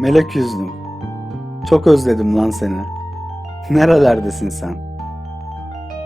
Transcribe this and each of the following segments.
Melek yüzlüm. Çok özledim lan seni. Nerelerdesin sen?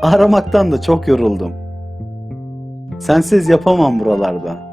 Aramaktan da çok yoruldum. Sensiz yapamam buralarda.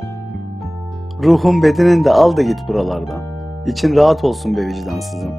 Ruhum bedenin de al da git buralardan. İçin rahat olsun be vicdansızım.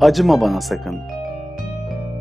Acıma bana sakın.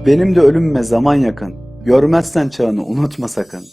Benim de ölümme zaman yakın. Görmezsen çağını unutma sakın.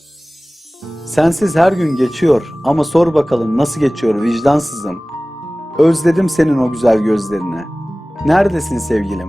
Sensiz her gün geçiyor ama sor bakalım nasıl geçiyor vicdansızım. Özledim senin o güzel gözlerini. Neredesin sevgilim?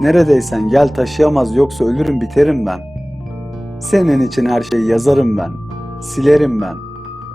Neredeysen gel taşıyamaz yoksa ölürüm biterim ben. Senin için her şeyi yazarım ben. Silerim ben.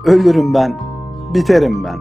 Ölürüm ben. Biterim ben.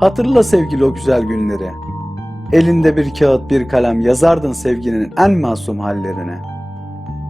Hatırla sevgili o güzel günleri. Elinde bir kağıt bir kalem yazardın sevginin en masum hallerini.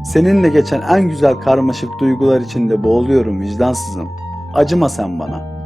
Seninle geçen en güzel karmaşık duygular içinde boğuluyorum vicdansızım. Acıma sen bana.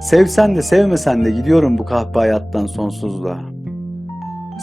Sevsen de sevmesen de gidiyorum bu kahpe hayattan sonsuzluğa.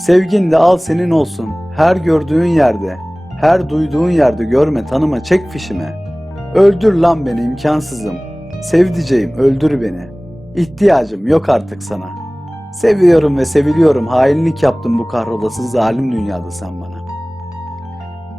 Sevgin de al senin olsun. Her gördüğün yerde, her duyduğun yerde görme tanıma çek fişime. Öldür lan beni imkansızım. Sevdiceğim öldür beni. İhtiyacım yok artık sana. Seviyorum ve seviliyorum hainlik yaptın bu kahrolasız zalim dünyada sen bana.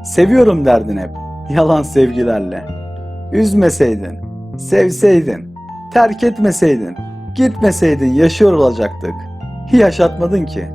Seviyorum derdin hep yalan sevgilerle. Üzmeseydin, sevseydin, terk etmeseydin, gitmeseydin yaşıyor olacaktık. Yaşatmadın ki.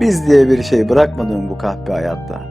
Biz diye bir şey bırakmadın bu kahpe hayatta.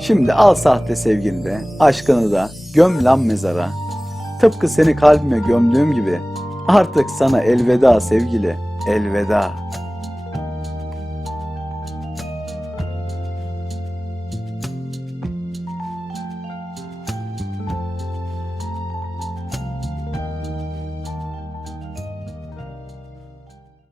Şimdi al sahte sevgini de, aşkını da, göm lan mezara. Tıpkı seni kalbime gömdüğüm gibi artık sana elveda sevgili, elveda.